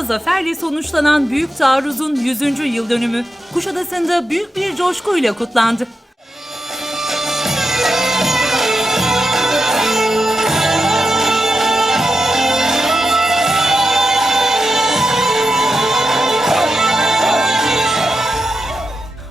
Kuşadası'nda zaferle sonuçlanan Büyük Taarruz'un 100. yıl dönümü Kuşadası'nda büyük bir coşkuyla kutlandı.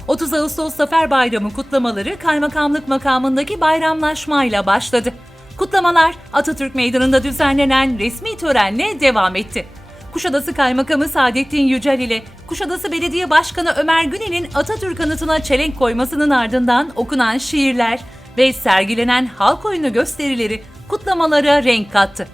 ...30 Ağustos Zafer Bayramı kutlamaları kaymakamlık makamındaki bayramlaşmayla başladı. Kutlamalar Atatürk Meydanı'nda düzenlenen resmi törenle devam etti. Kuşadası Kaymakamı Saadettin Yücel ile Kuşadası Belediye Başkanı Ömer Günel'in Atatürk anıtına çelenk koymasının ardından okunan şiirler ve sergilenen halk oyunu gösterileri kutlamalara renk kattı.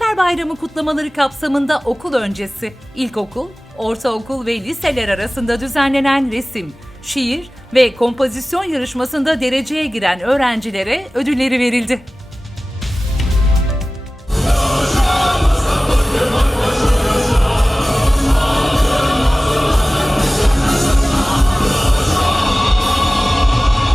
Zafer Bayramı kutlamaları kapsamında okul öncesi, ilkokul, ortaokul ve liseler arasında düzenlenen resim, şiir ve kompozisyon yarışmasında dereceye giren öğrencilere ödülleri verildi.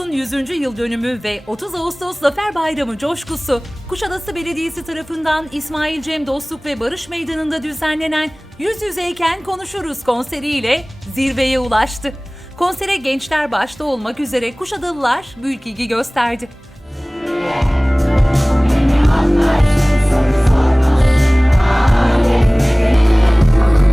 Taarruz'un 100. yıl dönümü ve 30 Ağustos Zafer Bayramı coşkusu Kuşadası Belediyesi tarafından İsmail Cem Dostluk ve Barış Meydanı'nda düzenlenen Yüz Yüzeyken Konuşuruz konseriyle zirveye ulaştı. Konsere gençler başta olmak üzere Kuşadalılar büyük ilgi gösterdi.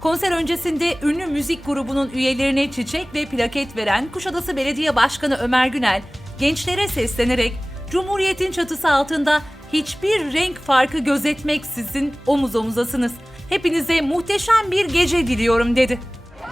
Konser öncesinde ünlü müzik grubunun üyelerine çiçek ve plaket veren Kuşadası Belediye Başkanı Ömer Günel, gençlere seslenerek Cumhuriyet'in çatısı altında hiçbir renk farkı gözetmeksizin omuz omuzasınız. Hepinize muhteşem bir gece diliyorum dedi.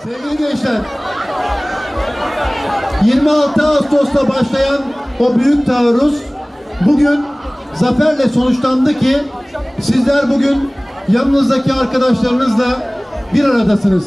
Sevgili gençler, 26 Ağustos'ta başlayan o büyük taarruz bugün zaferle sonuçlandı ki sizler bugün yanınızdaki arkadaşlarınızla bir aradasınız.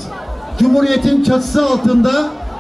Cumhuriyetin çatısı altında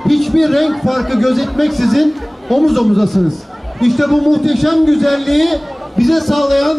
hiçbir renk farkı gözetmeksizin omuz omuzasınız. İşte bu muhteşem güzelliği bize sağlayan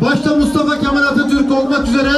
başta Mustafa Kemal Atatürk olmak üzere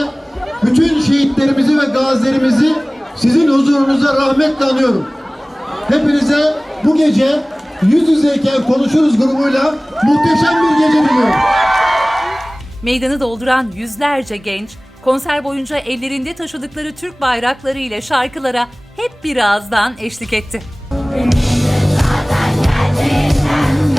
bütün şehitlerimizi ve gazilerimizi sizin huzurunuza rahmetle anıyorum. Hepinize bu gece yüz yüzeyken konuşuruz grubuyla muhteşem bir gece diliyorum. Meydanı dolduran yüzlerce genç konser boyunca ellerinde taşıdıkları Türk bayrakları ile şarkılara hep bir ağızdan eşlik etti.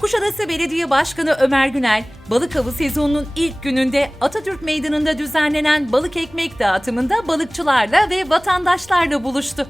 Kuşadası Belediye Başkanı Ömer Günel, balık avı sezonunun ilk gününde Atatürk Meydanı'nda düzenlenen balık ekmek dağıtımında balıkçılarla ve vatandaşlarla buluştu.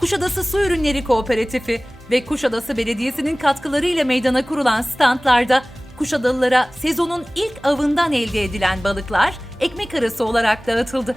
Kuşadası Su Ürünleri Kooperatifi ve Kuşadası Belediyesi'nin katkılarıyla meydana kurulan standlarda Kuşadalılara sezonun ilk avından elde edilen balıklar ekmek arası olarak dağıtıldı.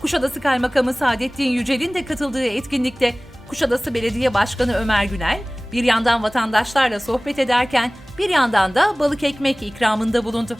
Kuşadası Kaymakamı Saadettin Yücel'in de katıldığı etkinlikte Kuşadası Belediye Başkanı Ömer Günel bir yandan vatandaşlarla sohbet ederken bir yandan da balık ekmek ikramında bulundu.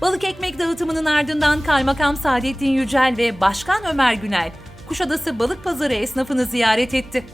Balık ekmek dağıtımının ardından Kaymakam Saadettin Yücel ve Başkan Ömer Günel Kuşadası Balık Pazarı esnafını ziyaret etti.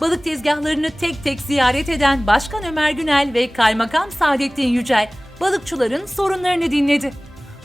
Balık tezgahlarını tek tek ziyaret eden Başkan Ömer Günel ve Kaymakam Saadettin Yücel balıkçıların sorunlarını dinledi.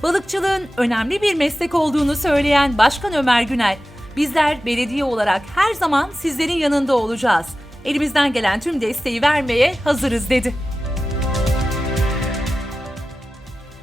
Balıkçılığın önemli bir meslek olduğunu söyleyen Başkan Ömer Günel, bizler belediye olarak her zaman sizlerin yanında olacağız. Elimizden gelen tüm desteği vermeye hazırız dedi.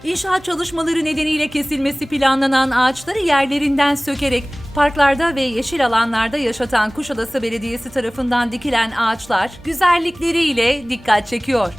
İnşaat çalışmaları nedeniyle kesilmesi planlanan ağaçları yerlerinden sökerek parklarda ve yeşil alanlarda yaşatan Kuşadası Belediyesi tarafından dikilen ağaçlar güzellikleriyle dikkat çekiyor.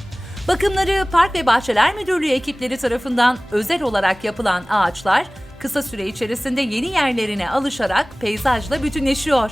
Bakımları Park ve Bahçeler Müdürlüğü ekipleri tarafından özel olarak yapılan ağaçlar kısa süre içerisinde yeni yerlerine alışarak peyzajla bütünleşiyor.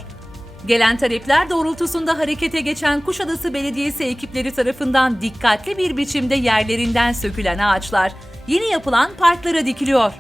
Gelen talepler doğrultusunda harekete geçen Kuşadası Belediyesi ekipleri tarafından dikkatli bir biçimde yerlerinden sökülen ağaçlar yeni yapılan parklara dikiliyor.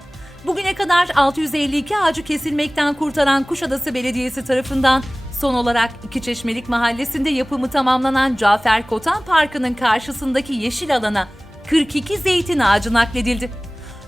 Bugüne kadar 652 ağacı kesilmekten kurtaran Kuşadası Belediyesi tarafından Son olarak İki Çeşmelik Mahallesi'nde yapımı tamamlanan Cafer Kotan Parkı'nın karşısındaki yeşil alana 42 zeytin ağacı nakledildi.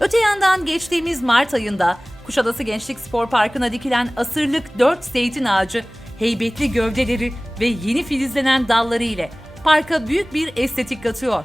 Öte yandan geçtiğimiz Mart ayında Kuşadası Gençlik Spor Parkı'na dikilen asırlık 4 zeytin ağacı, heybetli gövdeleri ve yeni filizlenen dalları ile parka büyük bir estetik katıyor.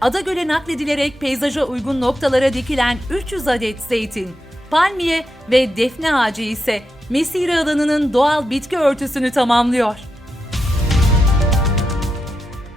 Adagöl'e nakledilerek peyzaja uygun noktalara dikilen 300 adet zeytin, palmiye ve defne ağacı ise mesire alanının doğal bitki örtüsünü tamamlıyor.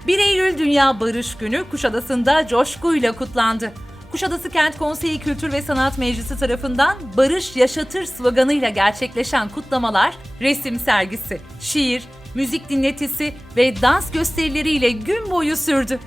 1 Eylül Dünya Barış Günü Kuşadası'nda coşkuyla kutlandı. Kuşadası Kent Konseyi Kültür ve Sanat Meclisi tarafından Barış Yaşatır sloganıyla gerçekleşen kutlamalar, resim sergisi, şiir, müzik dinletisi ve dans gösterileriyle gün boyu sürdü.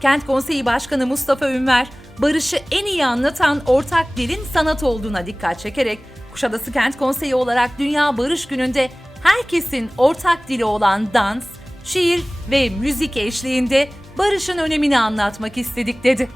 Kent Konseyi Başkanı Mustafa Ünver, barışı en iyi anlatan ortak dilin sanat olduğuna dikkat çekerek, Kuşadası Kent Konseyi olarak Dünya Barış Günü'nde herkesin ortak dili olan dans, şiir ve müzik eşliğinde barışın önemini anlatmak istedik dedi.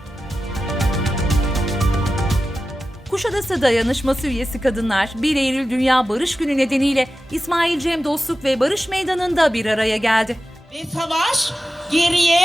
Kuşadası Dayanışması üyesi kadınlar 1 Eylül Dünya Barış Günü nedeniyle İsmail Cem Dostluk ve Barış Meydanı'nda bir araya geldi. Ve savaş geriye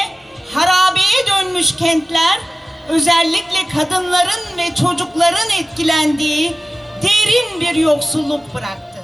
harabeye dönmüş kentler özellikle kadınların ve çocukların etkilendiği derin bir yoksulluk bıraktı.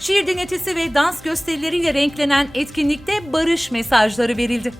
Şiir dinletisi ve dans gösterileriyle renklenen etkinlikte barış mesajları verildi.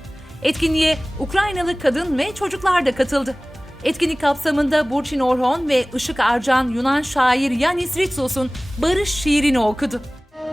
Etkinliğe Ukraynalı kadın ve çocuklar da katıldı. Etkinlik kapsamında Burçin Orhon ve Işık Arcan Yunan şair Yanis Ritsos'un barış şiirini okudu.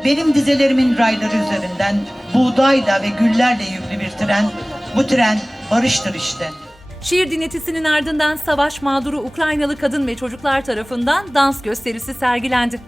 Benim dizelerimin rayları üzerinden buğdayla ve güllerle yüklü bir tren, bu tren barıştır işte. Şiir dinletisinin ardından savaş mağduru Ukraynalı kadın ve çocuklar tarafından dans gösterisi sergilendi.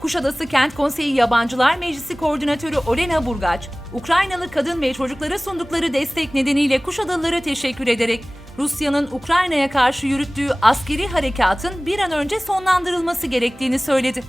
Kuşadası Kent Konseyi Yabancılar Meclisi Koordinatörü Olena Burgaç, Ukraynalı kadın ve çocuklara sundukları destek nedeniyle Kuşadalılara teşekkür ederek Rusya'nın Ukrayna'ya karşı yürüttüğü askeri harekatın bir an önce sonlandırılması gerektiğini söyledi.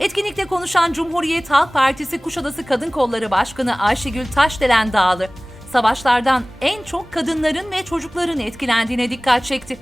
Etkinlikte konuşan Cumhuriyet Halk Partisi Kuşadası Kadın Kolları Başkanı Ayşegül Taşdelen Dağlı, savaşlardan en çok kadınların ve çocukların etkilendiğine dikkat çekti.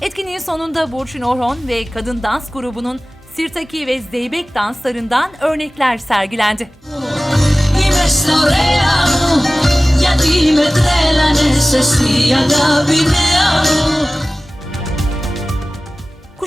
Etkinliğin sonunda Burçin Orhon ve kadın dans grubunun Sirtaki ve Zeybek danslarından örnekler sergilendi.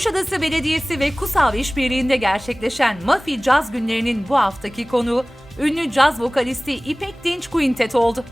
Kuşadası Belediyesi ve KUSAV işbirliğinde gerçekleşen Mafi Caz Günleri'nin bu haftaki konuğu ünlü caz vokalisti İpek Dinç Quintet oldu.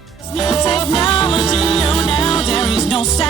Us.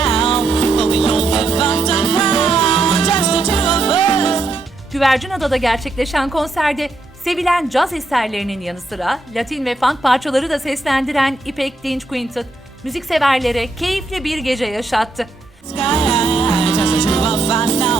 Güvercinada'da gerçekleşen konserde sevilen caz eserlerinin yanı sıra Latin ve funk parçaları da seslendiren İpek Dinç Quintet, müzikseverlere keyifli bir gece yaşattı. Sky high, just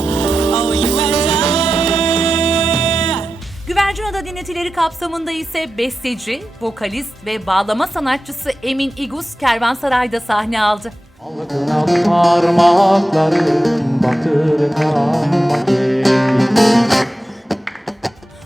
I. Güvercinada dinletileri kapsamında ise besteci, vokalist ve bağlama sanatçısı Emin İgus Kervansaray'da sahne aldı. Altına parmaklarım batır kalmak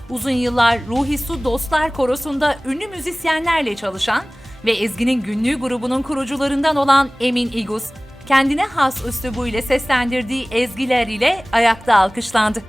Uzun yıllar Ruhi Su Dostlar Korosu'nda ünlü müzisyenlerle çalışan ve Ezgi'nin Günlüğü grubunun kurucularından olan Emin İgus, kendine has üslubuyla seslendirdiği ezgiler ile ayakta alkışlandı.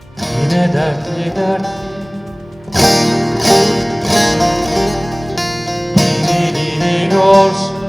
Yine dertli dertli Dinliyorsun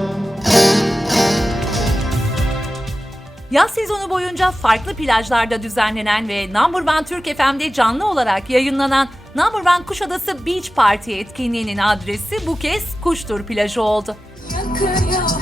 Yaz sezonu boyunca farklı plajlarda düzenlenen ve Number One Türk FM'de canlı olarak yayınlanan Number One Kuşadası Beach Party etkinliğinin adresi bu kez Kuştur plajı oldu. Yakıyorum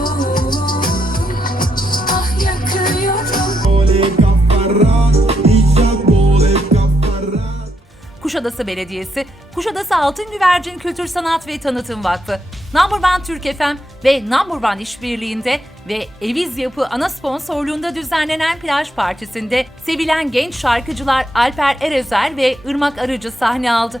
Kuşadası Belediyesi, Kuşadası Altın Güvercin Kültür Sanat ve Tanıtım Vakfı, Number One Türk FM ve Number One işbirliğinde ve Eviz Yapı ana sponsorluğunda düzenlenen plaj partisinde sevilen genç şarkıcılar Alper Erezer ve Irmak Arıcı sahne aldı.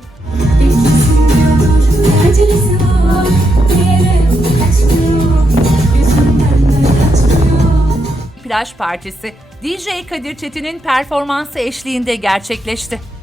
Plaj partisi DJ Kadir Çetin'in performansı eşliğinde gerçekleşti.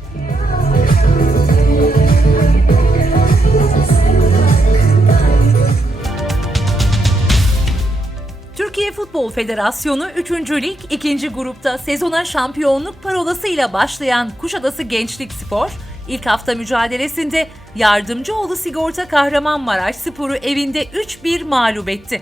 Futbol Federasyonu 3. Lig 2. grupta sezona şampiyonluk parolasıyla başlayan Kuşadası Gençlik Spor, ilk hafta mücadelesinde Yardımcıoğlu Sigorta Kahramanmaraş Sporu evinde 3-1 mağlup etti.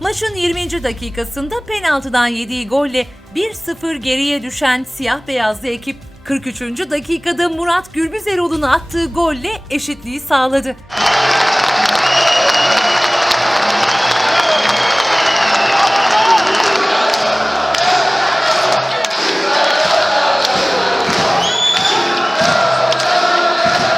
Maçın 20. dakikasında penaltıdan yediği golle 1-0 geriye düşen siyah beyazlı ekip 43. dakikada Murat Gürbüzeroğlu'nun attığı golle eşitliği sağladı.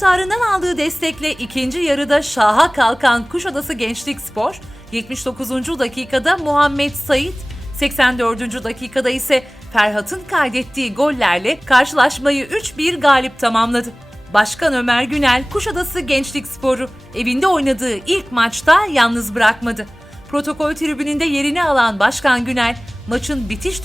Taraftarından aldığı destekle ikinci yarıda şaha kalkan Kuşadası Gençlik Spor, 79. dakikada Muhammed Sait, 84. dakikada ise Ferhat'ın kaydettiği gollerle karşılaşmayı 3-1 galip tamamladı. Başkan Ömer Günel, Kuşadası Gençlik Sporu evinde oynadığı ilk maçta yalnız bırakmadı. Protokol tribününde yerini alan Başkan Günel, maçın bitiş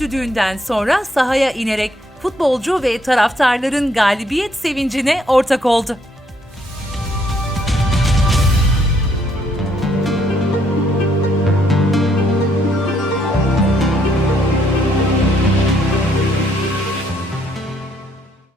düdüğünden sonra sahaya inerek futbolcu ve taraftarların galibiyet sevincine ortak oldu.